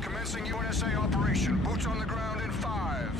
Commencing UNSA operation. Boots on the ground in five.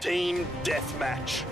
Team Deathmatch.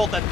Invisible, that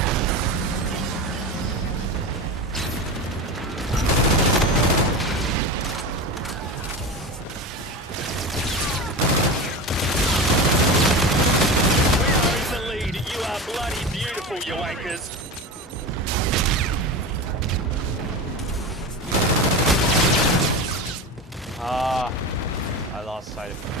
Sight of it.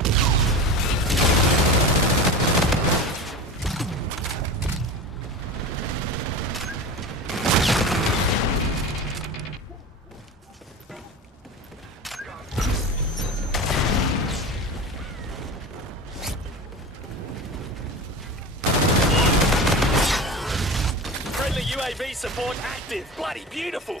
Support active. Bloody beautiful.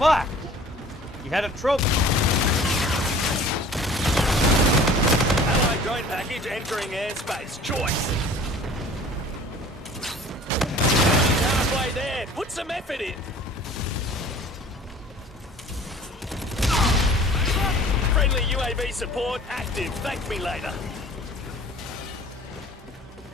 Fuck! You had a trophy. Allied drone package entering airspace. Choice. Halfway there. Put some effort in. Friendly UAV support active. Thank me later.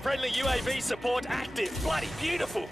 Friendly UAV support active. Bloody beautiful.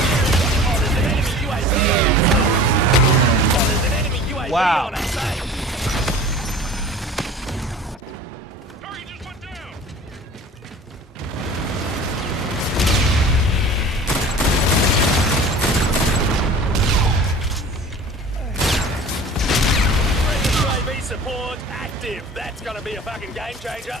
Fucking game changer.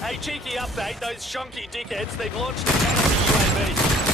Hey, cheeky update, those shonky dickheads, they've launched a enemy UAV.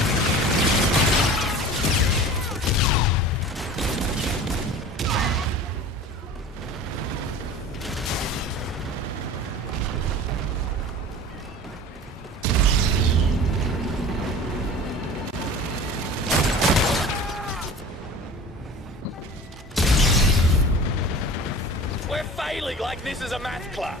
Like this is a math class.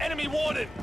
Enemy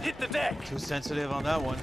hit the deck. Too sensitive on that one.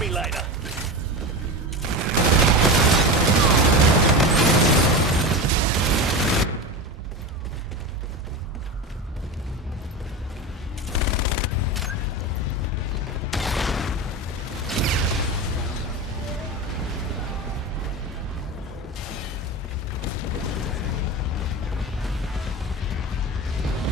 Me later.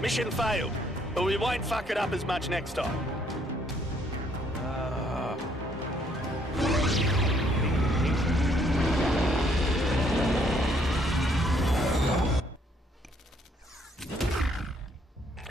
Mission failed, but we won't fuck it up as much next time.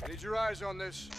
Need your eyes on this.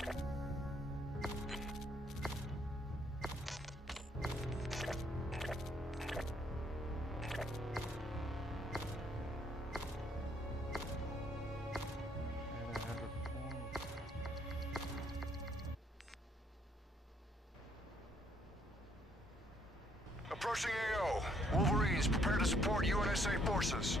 Approaching AO. Wolverines, prepare to support UNSA forces.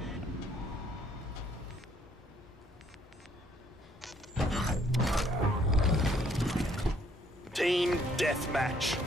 Team deathmatch.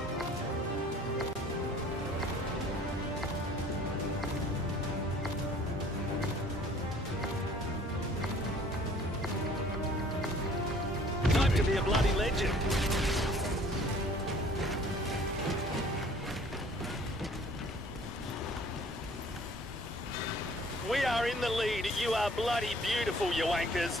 We are in the lead. You are bloody beautiful, you wankers.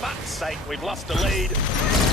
Fuck's sake, we've lost the lead.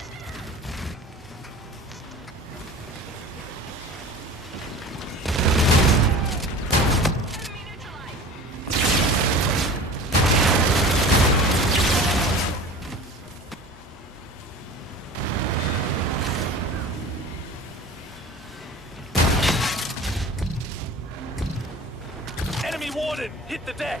Warden, hit the deck.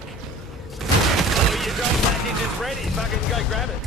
Oh, your drone package is ready. Fucking go grab it.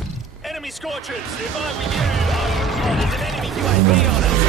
Enemy scorchers, if I were you, oh, oh, there's an enemy UAV on us.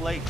Still feel late.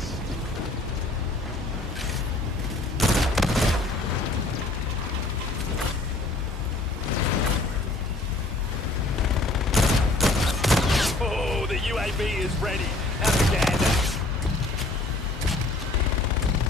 Oh, the UAV is ready. Have a gander.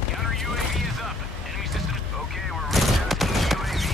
Counter UAV is up. Enemy system. Okay, we're rerouting UAV.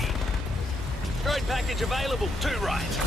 Drone package available. Two right.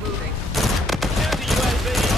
Moving. Counter UAV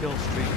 kill streak.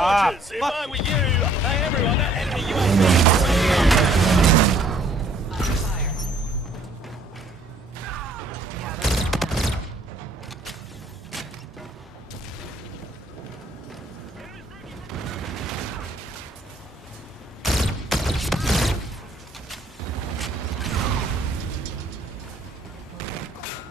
Ah, scorchers. if fuck. I were you,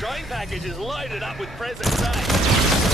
drone package is loaded up with presents, eh?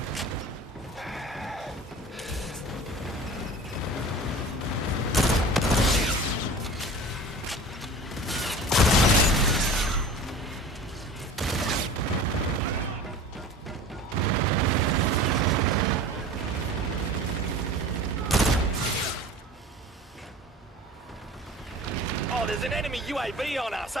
An enemy UAV on us, eh?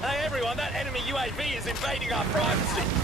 Hey everyone, that enemy UAV is invading our privacy.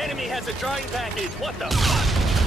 Enemy has a drone package. What the fuck?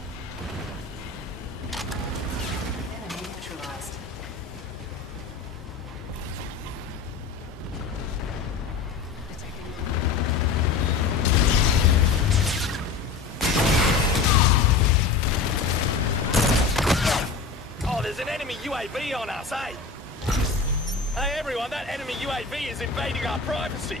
Privacy.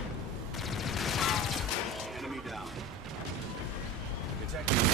Enemy down. Fuck!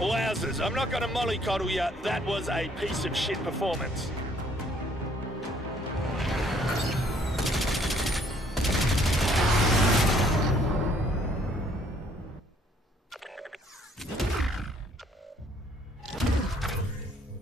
Wowzers, I'm not gonna mollycoddle you. That was a piece of shit performance.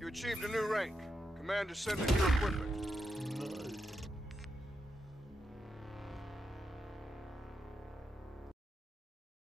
You achieved a new rank. Commander sending you equipment.